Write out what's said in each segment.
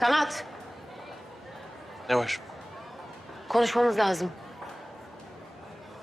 Kanat, Ne var? konuşmamız lazım.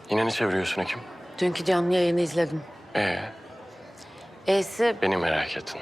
Yine ne çeviriyorsun Ekim? Dünkü canlı yayını izledim. Ee, E'si beni merak ettin.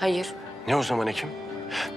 hayır. Ne o zaman Ekim?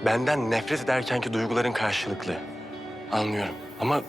Benden nefret ederkenki duyguların karşılıklı. Anlıyorum ama...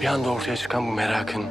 Bir anda ortaya çıkan bu merakın...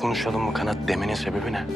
Konuşalım mı kanat demenin sebebi ne?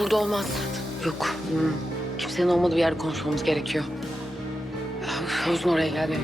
Burada olmaz. Yok. hmm. Kimsenin olmadığı bir yerde konuşmamız gerekiyor. Yüzden oraya geldi.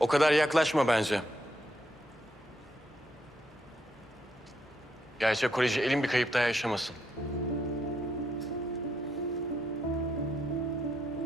O kadar yaklaşma bence. Gerçek koleji elin bir kayıp daha yaşamasın.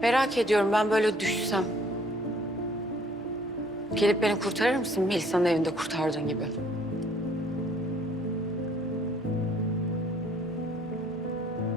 Merak ediyorum ben böyle düşsem. Gelip beni kurtarır mısın Melisa'nın evinde kurtardığın gibi?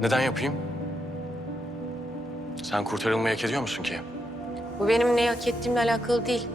Neden yapayım? Sen kurtarılmayı hak ediyor musun ki? Bu benim ne hak ettiğimle alakalı değil.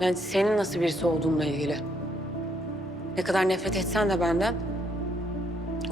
Yani senin nasıl birisi olduğunla ilgili. Ne kadar nefret etsen de benden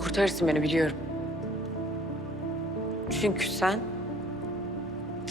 kurtarırsın beni biliyorum. Çünkü sen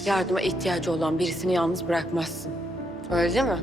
yardıma ihtiyacı olan birisini yalnız bırakmazsın. Öyle değil mi?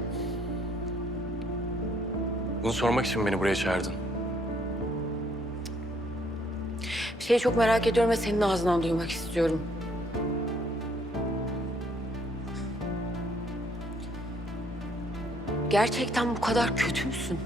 Bunu sormak için beni buraya çağırdın. Bir şeyi çok merak ediyorum ve senin ağzından duymak istiyorum. Gerçekten bu kadar kötü müsün?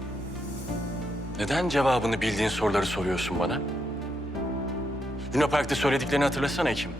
Neden cevabını bildiğin soruları soruyorsun bana? Luna Park'ta söylediklerini hatırlasana Ekim.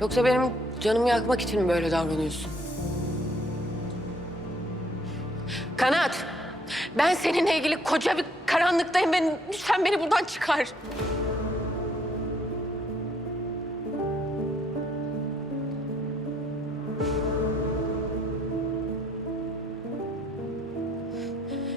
Yoksa benim canımı yakmak için mi böyle davranıyorsun? Kanat, ben seninle ilgili koca bir karanlıktayım. Ben, sen beni buradan çıkar.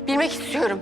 Bilmek istiyorum.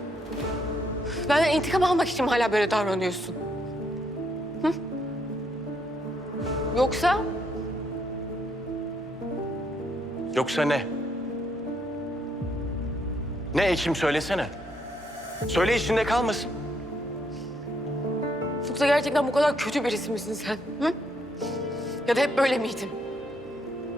Benden intikam almak için mi hala böyle davranıyorsun? Yoksa Yoksa ne? Ne Ekim söylesene. Söyle içinde kalmasın. Yoksa gerçekten bu kadar kötü birisi misin sen? Hı? Ya da hep böyle miydin?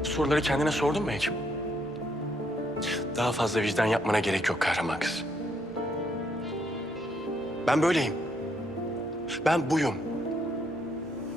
Bu soruları kendine sordun mu Ekim? Daha fazla vicdan yapmana gerek yok kahraman kız. Ben böyleyim. Ben buyum.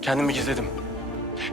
Kendimi gizledim.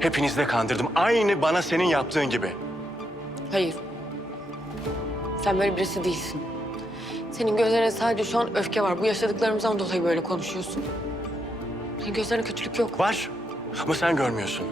Hepinizi de kandırdım. Aynı bana senin yaptığın gibi. Hayır. Sen böyle birisi değilsin. Senin gözlerinde sadece şu an öfke var. Bu yaşadıklarımızdan dolayı böyle konuşuyorsun. Senin gözlerinde kötülük yok. Var ama sen görmüyorsun.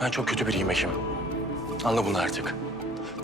Ben çok kötü biriyim Ekim. Anla bunu artık.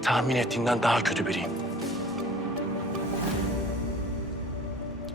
Tahmin ettiğinden daha kötü biriyim.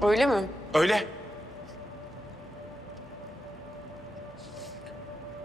Öyle mi? Öyle.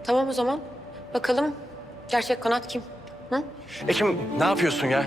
Tamam o zaman. Bakalım gerçek kanat kim? Hı? Ekim ne yapıyorsun ya?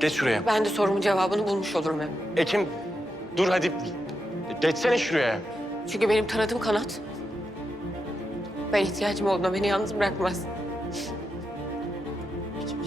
Geç şuraya. Ben de sorumun cevabını bulmuş olurum hem. Ekim dur hadi. Geçsene şuraya. Çünkü benim tanıdığım kanat. Ben ihtiyacım olduğunda beni yalnız bırakmaz.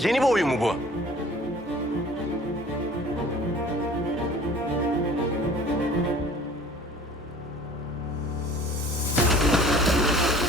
Yeni bir oyun mu bu?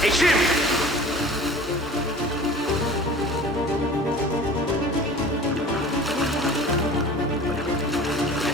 Ekim!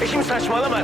Ekim saçmalama.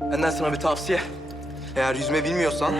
Benden sana bir tavsiye. Eğer yüzme bilmiyorsan...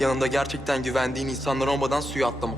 Yanında gerçekten güvendiğin insanlar olmadan suya atlama.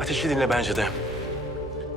Ateşi dinle bence de.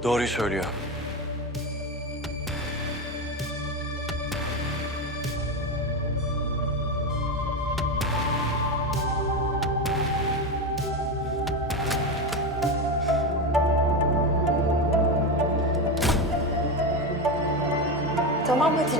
Doğruyu söylüyor.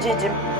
Hatice'cim.